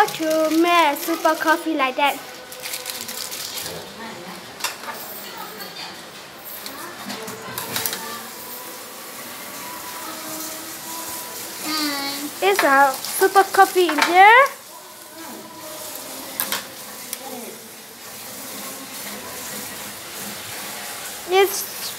How to make super coffee like that? Mm. Is a super coffee in there? It's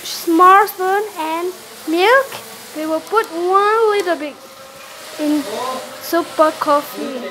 small spoon and milk. We will put one little bit in super coffee.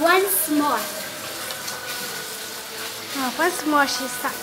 once more. Oh, once more she start.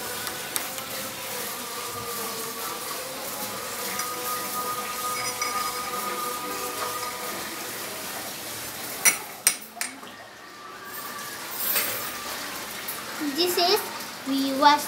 This is we was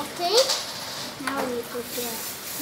okay? Now we put there.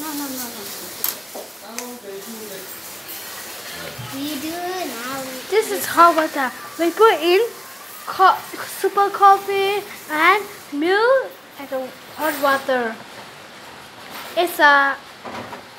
No, no, no, no. We do now. This is hot water. We put in co super coffee and milk and hot water. It's a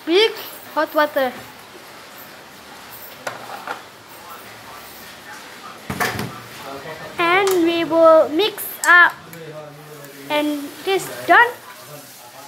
big hot water. And we will mix up. And this done.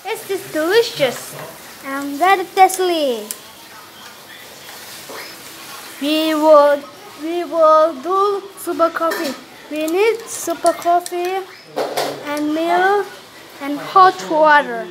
It's just delicious and very tasty. We will we will do super coffee. We need super coffee and milk and hot water.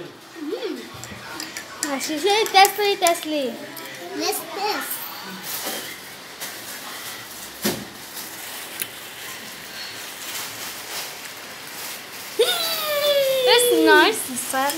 And she said tasty, tasty. Let's test. Nice, son.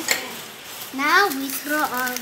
Now we throw our